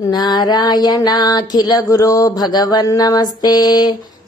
నారాయణాఖిల గురో భగవన్నమస్తే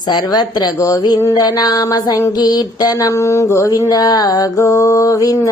సర్వత్ర గోవింద నామ సంకీర్తనం గోవింద గోవింద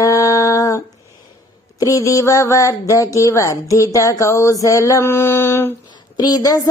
త్రిదివ వర్ధకి వర్ధిత కౌశలం త్రిదశ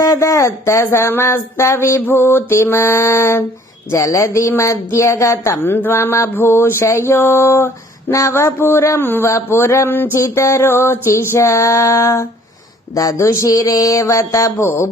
దత్త సమస్త విభూతిమత్ జలది మధ్యగతం త్వమభూషయో నవపురం వపురం చితరోచిషా దదుషిరేవత భూభృతిరేవతీం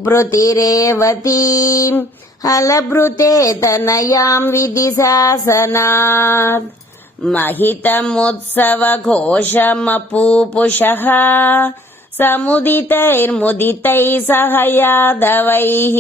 హలభృతే తనయాం విధిశాసనాత్ महितमुत्सवघोषमपूपुषः समुदितैर्मुदितैः सह यादवैः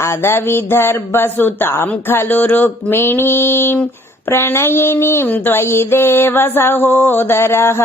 अदविदर्भसुताम् खलु रुक्मिणीम् प्रणयिनीम् त्वयि देव सहोदरः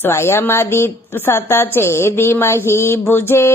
स्वयमदिसतचेदिमही भुजे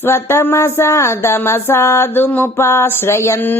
स्वतमसादमसाधुमुपाश्रयन्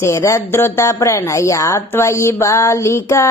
चिरद्रुतप्रणया त्वयि बालिका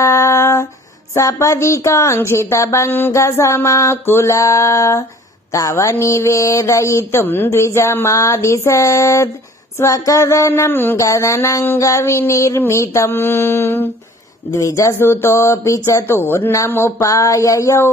सपदि काङ्क्षितभङ्गसमाकुला तव निवेदयितुम् द्विजमादिशत् स्वकदनम् गदनङ्गविनिर्मितम् द्विजसुतोऽपि चतुर्नमुपाययौ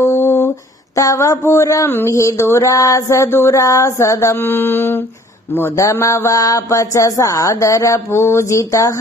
तव पुरम् हि दुरासदुरासदम् मुदमवाप च सादरपूजितः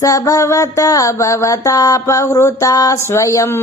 स भवता भवतापहृता स्वयम्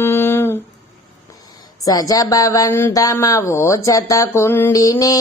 स च भवन्तमवोचत कुण्डिने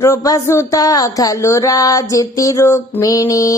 नृपसुता खलु राजिति रुक्मिणी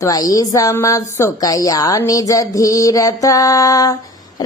त्वयि समत्सुकया निजधीरता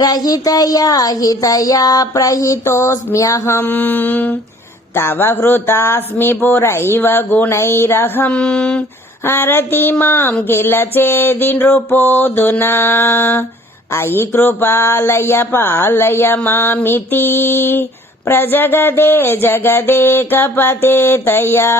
रहितया हितया प्रहितोऽस्म्यहम् तव हृतास्मि पुरैव गुणैरहम् हरति माम् किल चेदि नृपोऽधुना अयि कृपालय पालय मामिति प्रजगदे जगदेकपते तया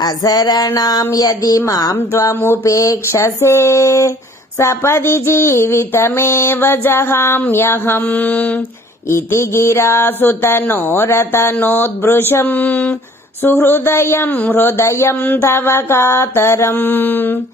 असरणाम् यदि माम् त्वमुपेक्षसे सपदि जीवितमेव जहाम्यहम्। इति गिरासुतनोरतनोद्भृशम् सुहृदयम् हृदयम् तव कातरम्।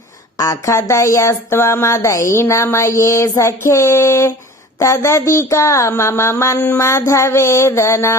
अखदयस्त्वमदैनमये सखे तदधिका मम मन्मथवेदना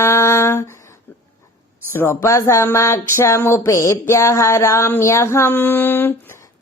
सृपसमक्षमुपेत्य हराम्यहम्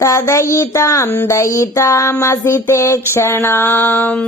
तदयिताम् दयितामसि ते क्षणाम्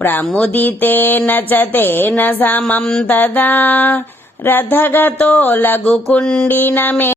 प्रमुदितेन च तेन समम् तदा रथगतो लघुकुण्डिनमे